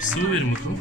Sıvı verin bakalım.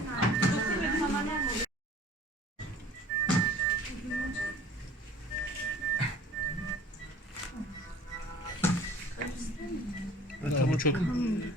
Evet, ama çok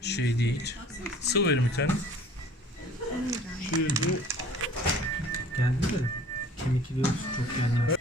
şey değil. Sıvı verin bir tane. Şöyle geldi de kemikli çok geldi.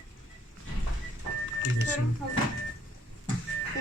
İyileşim.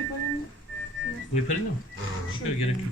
Uyparın. Uyparın mı? Yok gerek yok.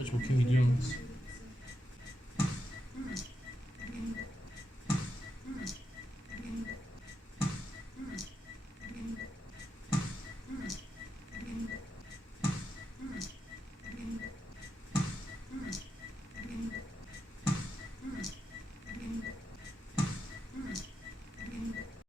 Aç bakayım gidiyor musun?